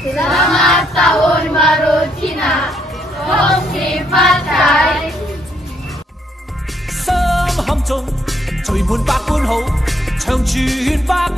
第三年，马如金，龙飞凤舞。心坎中，聚满百般好，长存百般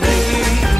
美。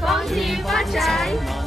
讲住仔财。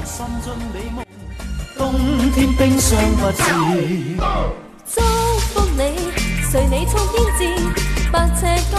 心中美梦，冬天冰霜不至。祝福你，随你冲天志，百尺高。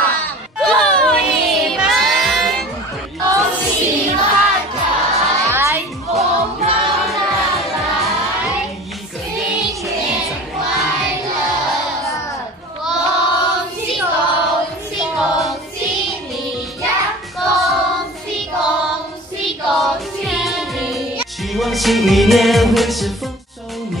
我心一念，会是丰收年。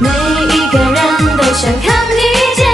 每一个人都想看起见，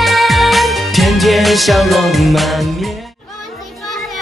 天天笑容满面。恭喜发财，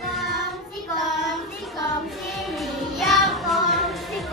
恭喜恭喜恭喜你，恭喜恭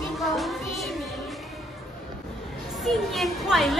喜恭喜你！新年快乐！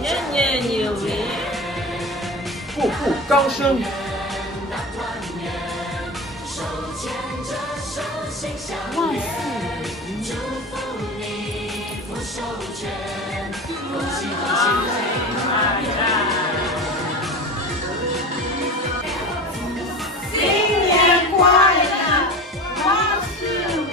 年年有余，步步高升。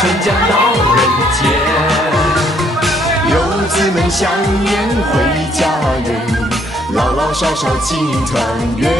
春江到人间，游子们想念回家人，老老少少庆团圆，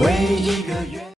为一个愿。